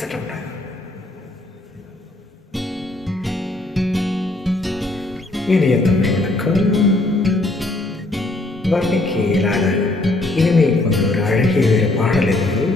கஷ்டப்பட்ட இனிய தமிழ் வணக்கம் வர்ணிக்க இயலாத இனிமையை கொண்ட ஒரு அழகிய ஒரு பாடல் இது.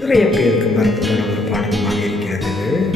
நிறைய பேருக்கு மருத்துவமான ஒரு பாடலமாக இருக்கிறது.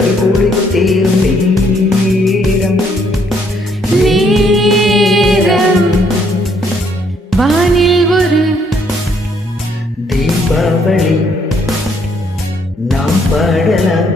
வந்து கடற்கொடை தேரும் நேரம். நேரம். வானில் ஒரு தீபாவளி நாம் பாடலாம்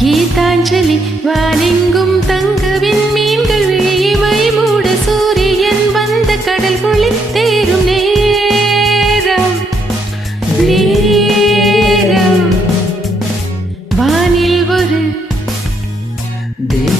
கீதாஞ்சலி வானெங்கும்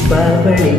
தீபாவளி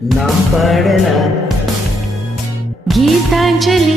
நாம் பாடலாம். கீதாஞ்சலி.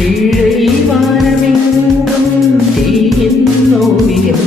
கீழே வானமெங்கும் தீயின் ஓவியம்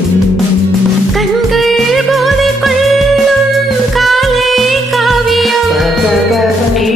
கண்கள் போதை கொள்ளும் காலை காவியம் கீழே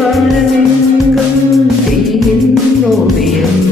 வானமெங்கும் தீயின் ஓவியம்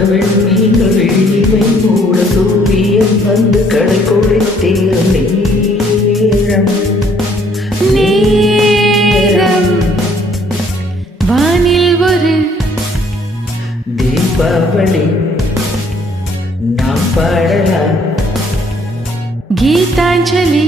கடவுள் நீங்கள் வெளியிலை மூட சூரியன் வந்து கடை கொடுத்தீர் நேரம் நேரம் வானில் ஒரு தீபாவளி நாம் பாடலாம் கீதாஞ்சலி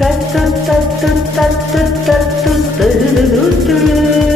தத்து தத்து தத்து தத்து தத்து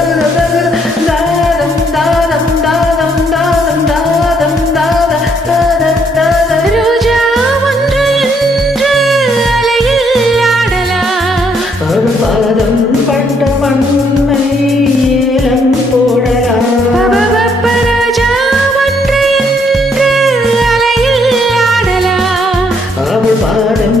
பாடம்